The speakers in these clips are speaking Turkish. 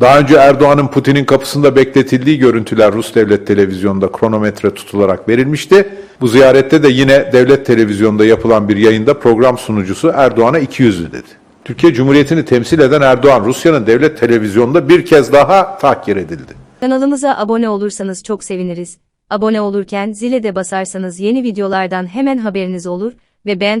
Daha önce Erdoğan'ın Putin'in kapısında bekletildiği görüntüler Rus devlet televizyonunda kronometre tutularak verilmişti. Bu ziyarette de yine devlet televizyonda yapılan bir yayında program sunucusu Erdoğan'a iki yüzlü dedi. Türkiye Cumhuriyeti'ni temsil eden Erdoğan Rusya'nın devlet televizyonunda bir kez daha tahkir edildi. Kanalımıza abone olursanız çok seviniriz. Abone olurken zile de basarsanız yeni videolardan hemen haberiniz olur ve beğen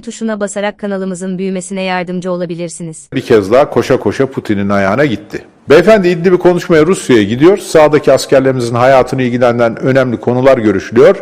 tuşuna basarak kanalımızın büyümesine yardımcı olabilirsiniz. Bir kez daha koşa koşa Putin'in ayağına gitti. Beyefendi İdlib'i konuşmaya Rusya'ya gidiyor. Sağdaki askerlerimizin hayatını ilgilenen önemli konular görüşülüyor.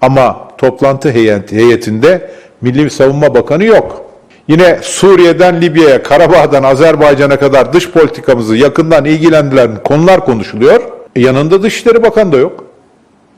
Ama toplantı heyet- heyetinde Milli Savunma Bakanı yok. Yine Suriye'den Libya'ya, Karabağ'dan Azerbaycan'a kadar dış politikamızı yakından ilgilendiren konular konuşuluyor. E yanında Dışişleri Bakanı da yok.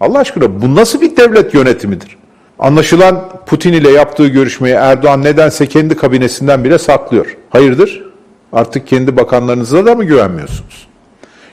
Allah aşkına bu nasıl bir devlet yönetimidir? Anlaşılan Putin ile yaptığı görüşmeyi Erdoğan nedense kendi kabinesinden bile saklıyor. Hayırdır? Artık kendi bakanlarınıza da mı güvenmiyorsunuz?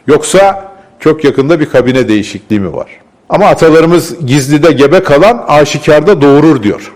Yoksa çok yakında bir kabine değişikliği mi var? Ama atalarımız gizlide gebe kalan aşikarda doğurur diyor.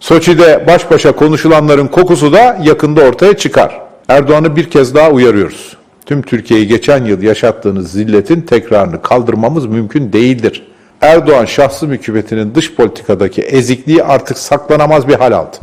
Soçi'de baş başa konuşulanların kokusu da yakında ortaya çıkar. Erdoğan'ı bir kez daha uyarıyoruz. Tüm Türkiye'yi geçen yıl yaşattığınız zilletin tekrarını kaldırmamız mümkün değildir. Erdoğan şahsı hükümetinin dış politikadaki ezikliği artık saklanamaz bir hal aldı.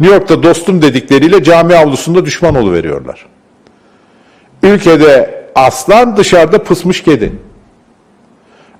New York'ta dostum dedikleriyle cami avlusunda düşman veriyorlar. Ülkede aslan dışarıda pısmış kedi.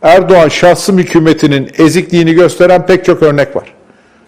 Erdoğan şahsım hükümetinin ezikliğini gösteren pek çok örnek var.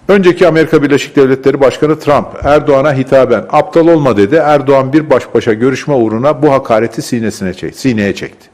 Önceki Amerika Birleşik Devletleri Başkanı Trump Erdoğan'a hitaben aptal olma dedi. Erdoğan bir baş başa görüşme uğruna bu hakareti sinesine çekti, sineye çekti.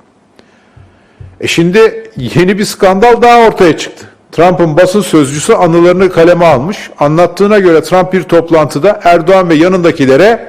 E şimdi yeni bir skandal daha ortaya çıktı. Trump'ın basın sözcüsü anılarını kaleme almış. Anlattığına göre Trump bir toplantıda Erdoğan ve yanındakilere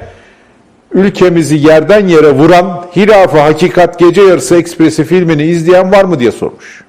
ülkemizi yerden yere vuran Hilaf-ı Hakikat Gece Yarısı Ekspresi filmini izleyen var mı diye sormuş.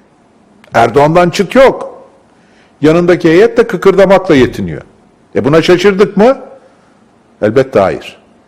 Erdoğan'dan çıt yok. Yanındaki heyet de kıkırdamakla yetiniyor. E buna şaşırdık mı? Elbette hayır.